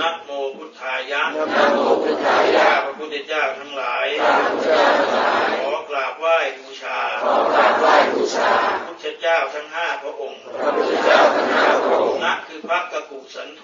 นะโมพุทธายะนะโมพุทธายะข้าพระพุทธเจ้าทั้งหลายข้าพเจ้าทั้งหลายขอกราบไหว้บูชาขอกราบไหว้บูชาพระพุทธเจ้าทั้งห้าพระองค์พระพุทธเจ้าทั้งห้าพระองค์นะคือพระกกุสันโธ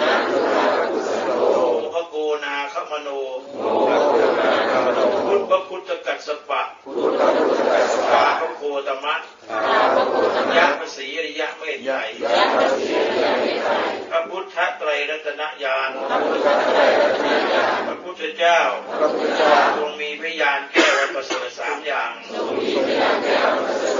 นะคือพระกุศลโลโอพระโกนาคมโนโมพระพุทธนาคามโนพุทธพระพุทธกัสสปะพุทธพระพุทธกัสสข้าปะพระโคตมะข้าพระโคตมะยะพระศรีอริยะเมตไตรยะพระศรีอริยเมตไตรพระพุ ทธไตรรัตนญาณพระพุทธไตรรัตนญาณพระพุทธเจ้าพระพุทธเจ้าทรงมีพยานแก้วประเสริฐสามอย่างทรงมีพระญาณแก้วประเสริฐ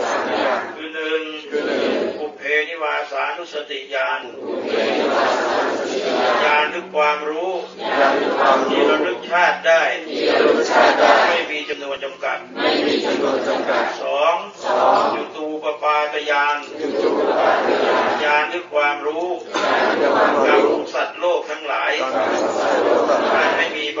สามอย่างคือหนึ่งคือหนึ่งอุเพนิวาสานุสติญาณเวนิวาสานุสติญาณญาณคือความรู้ญาณคือความที่รู้ระลึกชาติได้ที่ระลึกชาติได้ไม่มี จำนวนจำกัด ไม่มีจำนวนจำกัดสองสองจุตูปปาตญาณคือจุลปาตญาณญาณคือความรู้ญาณคือความกับรู้สัตว์โลกทั้งหลายการศึกษาโลกทั้งหลาอัยนไม่มีป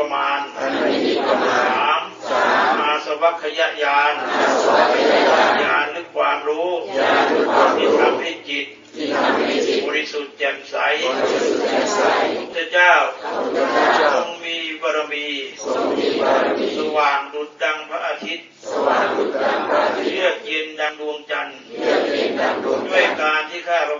ระมาณอันไม่มีประมาณสามสามอาสวัคยญาณอาสวะพยายานญาณคือความรู้ญาณคือความที่รู้ทำให้จิตที่ทำให้จิตบริสุทธิ์แจ่มใสบริสุทธิ์แจ่มใสพระพุทธเจ้าพระพุทธเจ้าทรงมี บารมีทรงมีบารมีสว่างดุจดังพระอาทิตย์สว่างดุจดังพระอาทิตย์เยือกเย็นดังดวงจันทร์เยือกเย็นดังดวงด้วยจันทร์การที่ข้าพระ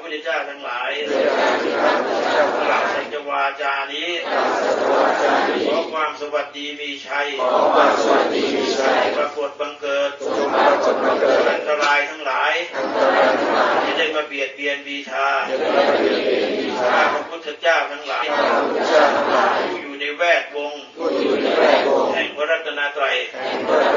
พุทธเจ้าทั้งหลายด้วยการที่พระพุทธเจ้ากล่าล่าววสัจวาจานี้กล่าวสัตวาจารีขอความสวัสดีมีชัยขอความสวัสดีมีชัยปรากฏบังเกิดจงปรากฏมาเกิดอันตรายทั้งหลายอันตรายทั้งหลายจะได้มาเบียดเบียนบีชาอย่าได้มาเบียดเบียนมีชาข้าพระพุทธเจ้าทั้งหลายข้าพระพุทธเจ้าทั้งหลายผู้อยู่ ในแวดวงผู้อยู่ในแวดวงแห่งพระรัตนตรัยแห่งพระรั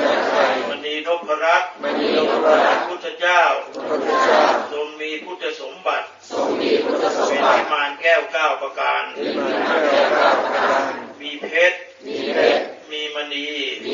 ตนตรัยมณีนพรัตน์มณีนพรัตพระน์พุทธเจ้าพระพุทธเจ้า ทรงมีพุทธสมบัติทรงมีพุทธสมเป็นบัวิติมานแก้วเก้าประการที่มาแก้วก้าวประการมีเพชรมีเพชร มีมณีมีมณีม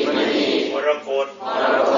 รกตม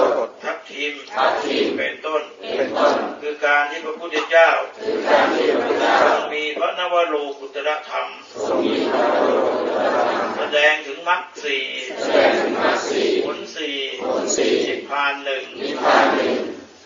รกตทับทิมทับทิมเป็นต้นเป็นต้น คือการที่พระพุทธเจ้าคือการที่พระพุทธทเจ้ารงมีพระนวโรกุตรธรรมทรงมีพระโลกุตระธรรม แสดงถึงมรรคสี่แสดงถึงมาสีผลสี่ผลสี่นิพพานหนึ่งนิพพานหนึ่ง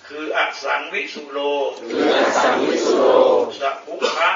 คืออักสังวิสุโลคืออสังวิสุโรสัพพุพะ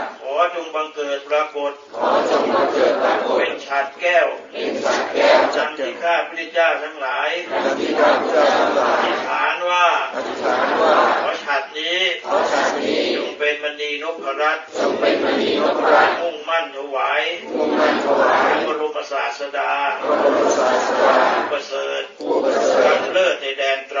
ปุสสะภูปะขอจงบังเกิดปรากฏ ขอจงมาเกิดปรากฏ เป็นฉัดแก้ว เป็นสัตว์แก้วจังที่ข้าพระพุทธเจ้าทั้งหลายดังที่ข้าพเจ้าทั้งหลาอยธิษฐานว่าอธิษฐานว่า ขอฉัดนี้ขอชาตินี้จงเป็นมณีนพรัตน์จงเป็นมณีนพรัตน์มุ่งมั่นถวายมุ่งมั่นถวายพระบรมศาสดาพระบรมศาสดาผู้ประเสริฐผู้ประเสริฐล้ำเลิศในแดนไตร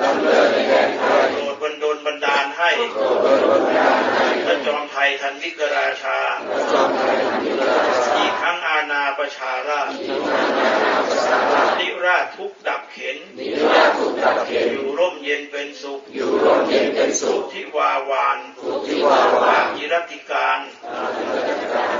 ล้ำเลิศในแดนไทยโปรดบันดลบันดาลให้โปรดโดนบันดาลให้พระ จอมไทยทันวิกราชาพระจอมไทยนิราชาอีกทั้งอาณาประชาราชที่นานาภาษาราชนิราชทุกข์ดับเข็นนิราชถูกดับเข็น อยู่ร่มเย็นเป็นสุข อยู่ร่มเย็นเป็นสุขที่วาวานทุกที่ว่าวาจิรติการ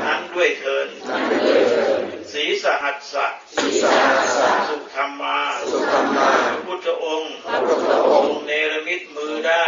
นั้นด้วยเทินนั้นไม่เลยเถิดศีสหัสสะศีสาสะสุขธรรมาสุขมาพระพุทธองค์พระพุทธอทงรค์งเนรมิตมือได้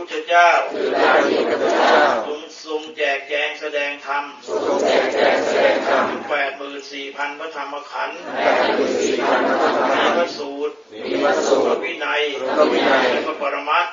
พระพุทธเจ้าคือการที่พระพุทธเจ้าทรงทรงแจกแจงแสดงธรรมทรงแจกแจงแสดงธรรมแปดหมื่นสี่พันพระธรรมขันธ์แปดหมื่นสี่พันพระธรรมมีขันพระธ์สูตรมีวัสสุพระวินัยพระวินัยและพระปรมัตถ์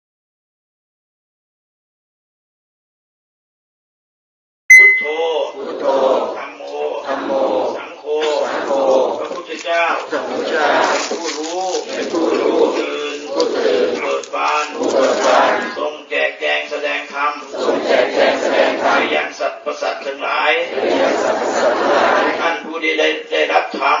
ธเจ้าพระพุทธเจ้าผู้รู้เป็นผู้รู้ตื่นผู้ตื่นเบิกบานผู้เบิกบานทรงแจกแจงแสดงธรรมทรงแจกแจงแสดงธรรไปมยังสัตว์ประสัตว์ทั้งหลายเป็นอย่างสรรพสัตว์ทั้งหลายท่านผู้ที่ได้ได้รับธรรม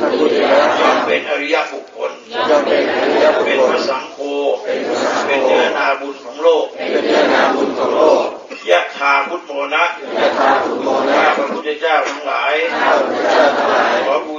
พระพุทธเจ้าย่อมเป็นอริยบุคคลย่อมเป็นอริยบุคเป็นคพลระสังโฆเป็นพระสังโฆเป็นเนื้อนาบุญของโลกเป็นเนื้อนาบุญของโลกยะถาพุทโมนะยะถาภูโมนะข้าพระพุทธเจ้าทั้งหลาย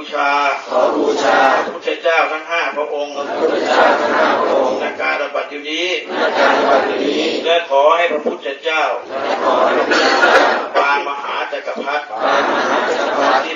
บูชา ขอบูชาพระพุทธเจ้าทั้งห้าพระองค์พระพุทธเจ้าทั้งห้าพระองค์ในการบัตินี้ในการปฏิบัตินี้และขอให้พระพุทธเจ้าและขอให้พระพุทธเจ้าปางมหาจักรพรรดิปางมหาจักรพรรดิ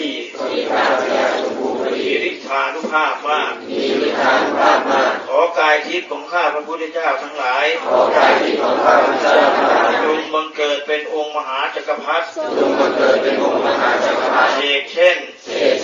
ดีที่พระพยาชมพูบมีดีฤทธานุภาพมากมีวิธานุภาพมาก ขอกายทิพย์ของข้าพระพุทธเจ้าทั้งหลาย ขอกายที่ของข้าพระเจ้าทั้งหลายจงบังเกิดเป็นองค์มหาจักรพรรดิจงบังเกิดเป็นองค์มหาจักรพรรดิเอกเช่น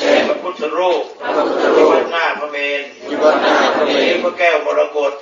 เช่นพระพุทธรูปพระพุทธรูปหน้าพระเมรุวัดหน้าพระเมรุพระแก้วมรกต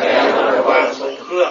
แก้วมรกวางทรงเครื่อง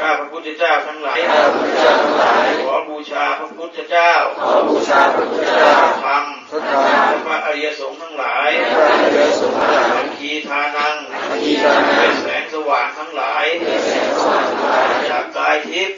ข้าพระพุทธเจ้าทั้งหลายข้าพเจ้าทั้งหลายขอบูชาพระพุทธเจ้าขอบูชาพระพุทธเจ้าธรรมพระธรรมและพระอริยสงฆ์ทั้งหลายพระอริยสงฆ์ทั้งหลายทีทานังที่ทานัเป็งนแสงสว่างทั้งหลายแสงสว่างทั้งหลายจากกายทิพย์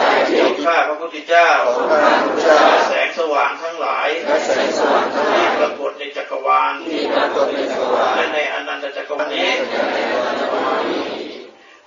กายทิขอพงย์ข้าพระพุทธเจ้าของข้าพเจ้าและแสงสว่างทั้งหลายและแสงสว่างทั้งหลาที่ยปรากฏในจักรวาลที่ปรากฏในจักรวาลและในอนันตจักรวาลนี้ในวันนี้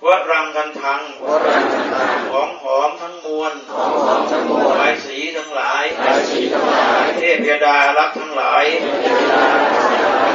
วรังกันทังวรังคันตังของหอมทั้งมวลของหอมทั้งมวลใบายสีทั้งหลายราชีทั้งหลาย เทพยดารักษ์ทั้งหลาย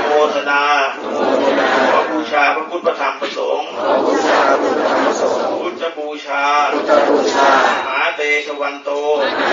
โมทนาโมทนาขอบูชาพระพุทธพระธรรมพระสงฆ์ขอบูชาพุทธธรรมสงฆ์พุทธบูชาพุทธบูชา มหาเตชวันโต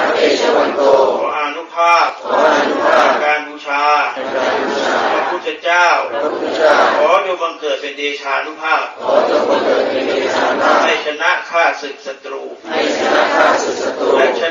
พระเอชวันโตขออานุ ภาพขออนุภาพการบูชาในการบูชาพระพุทธเจ้าพระพุทธเจ้า ขอจงบังเกิดเป็นเดชานุภาพขอจงบังเกิดเป็นเดชานาให้ชนะข้าศึกศัตรูให้ชนะข้าศึกศัตรูและช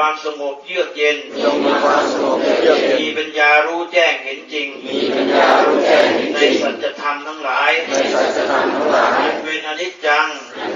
ความสงบเยือกเย็นจงมีความสงบเยือกเย็นมีปัญญารู้แจ้งเห็นจริง มีปัญญารู้แจ้งเห็นในจริงสัจธรรมทั้งหลายในสัจธรรมทั้งหลายเป็นอนิจจัง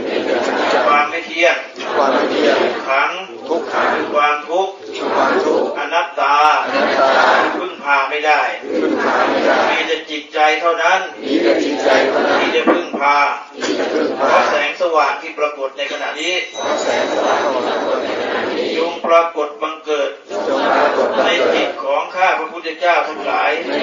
เป็นเกิดจากความไม่เที่ยงความไม่เที่ยงขังทุกขังความทุกข์ความทุกข์อนัตตาอนัตตาพึ่งพาไม่ได้พึ่งพาไม่ได้มีแต่จิตใจเท่านั้นมีแต่จิตใจเท่านั้นที่จะพึ่งพาที่จะพึ่งเพพาราะแสงส ว่างที่ปรากฏในขณะนี้ขอแสงสว่างของเราในขณะนี้จงปรากฏบังเกิดจงปรากฏบังในเกิจิดตของข้าพระพุทธเจ้าทั้งหลายใน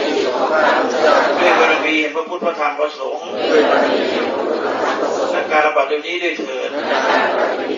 จิตของข้าพเจ้าทั้งหด้วยลายบารมีแห่งพระพุทธพระธรรมพระสงฆ์ด้วยบารมีของพระพุทธธรรมพระสงฆ์และการระบาดเดี๋ยวนี้ด้วยเถิด และการบารมี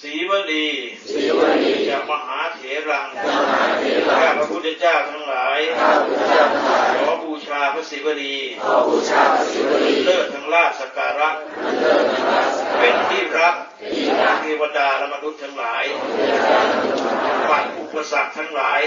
สีวลี สีวลี จากมหาเถ รังมหาเถระข้าพระพุทธเจ้าทั้งหลายข้าพเจ้าทั้งหลายขอบูชาพระศิวลีขอบูชาพระศิวลีเลิศทั้งลาภสักการะอันเลิศในราชการเป็นที่รักที่ขอรังกเทวดาและมนุษย์ทั้งหลายเวลาทั้งหลายปัดอุปสรรคทั้งหลาย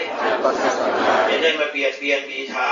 ปัสสาวะจะได้มาเบียดเบียนบีทา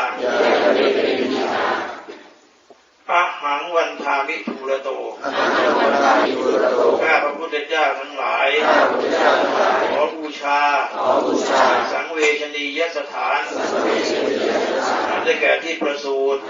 อย่าได้เป็นวิชาอะหังวันทามิทูระโตอันนั้นเวลาอยู่ระโตข้าพระพุทธเจ้าทั้งหลายข้าพเจ้าทั้งหลายขอบูชาขอบูชา สังเวชนียสถานสังเวชนียสถานอันได้แก่ที่ประสูติ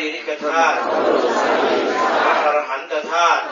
รีริกธาตุพระบรมสารีริกพระอรหันตธาตุ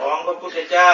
ของพระพุทธเจ้า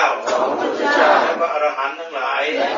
และพระอรหันต์ทั้งหลายและ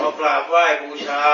พรากราบไหว้บูชา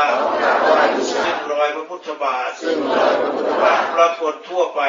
ซึ่งรอยพระพุทธบาทซึ่งรอยพระพุทธบาทปรากฏทั่วไป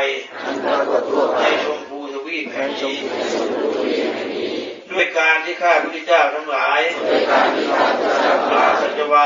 ในชมพูทวีปแห่งนี้พูสุรีแห่งนี้ด้วยการที่ข้าพุทธเจ้าทั้งหลาย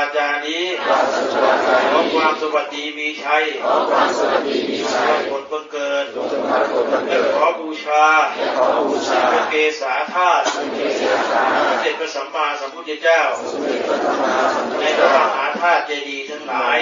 จวาจานี้ปราศจากการขอความสวัสดีมีชัยขอความสวัสดีมีปชัยรากฏบังเกิดจงปรากฏบังและเกิดขอบูชาและขอบูชาพระเกศาธาตุซึ่งเกศาสาพระเด็จพระสัมมาสัมพุทธเจ้าสมเด็จพระธรรมาสัมพุทในธพระเจ้ามหาธาตุเจดีย์ทั้ หลาย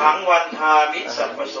ทั้งวันทามิสัพพโส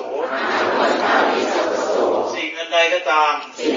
สิ่งใดก็ตามที่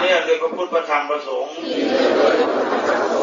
เนี่ยกโดยพระพุทธธรรมประสงค์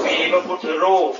มีพระพุทธรูป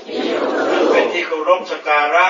เป็นที่เคารพสการะ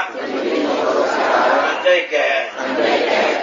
นั่นได้แก่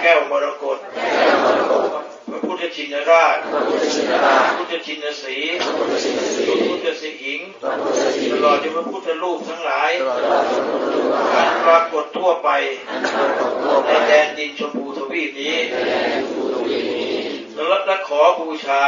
แก้วมรกต แก้วมรกต พระพุ ทธชินราช พระพุทธชินราชพระพุทธชินสีห์พระพุทธชินสีพระห์พุทธสิหิงพระพุทธชินตลอดจนพระพุทธรูปทั้งหลายตลอดพระพุทธรูปอันปรากฏทั่วไปอันปรากฏทั่วในไปแดนดินชมพูทวีปนี้ในแดนภูทวีนี้และและขออบูชา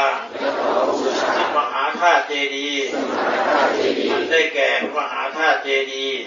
สิ่งมหาธาตุเจดีย์อันได้แก่พระมหาธาตุเจดีย์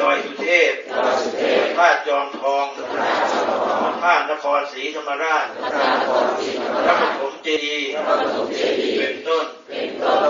ดอยสุเทพพระธาตุจอมทอง พระธาตุนครศรีธรรมราชพระปฐมเจดีย์เป็นต้น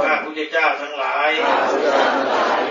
ข้าพุทธเจ้าทั้งหลาย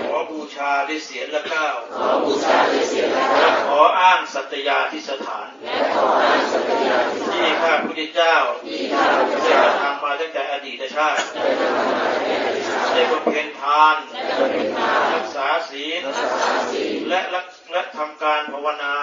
ขอบูชาด้วยเสียงและก้าวและขออ้างสัตยาธิสถานที่ข้าพุทธเจ้าได้กระทำมาตั้งแต่อดีตชาติได้บำเพ็ญทานรักษาศีลและรัก และทำการภาวนา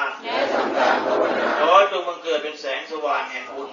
ขอจงบังเกิดเป็นแสงสว่างแห่งบุญ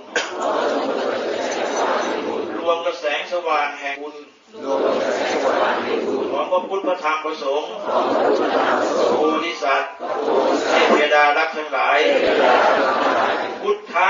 รวมกับแสงสว่างแห่งบุญของพระพุทธพระธรรมพระสงฆ์โพธิสัตว์เทพดารักษ์ทั้งหลาย พุทธะ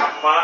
ธรรมะ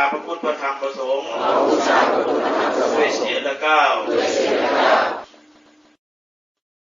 าพระพุทธพระธรรมพระสงฆ์ด้วยเสียละเก้า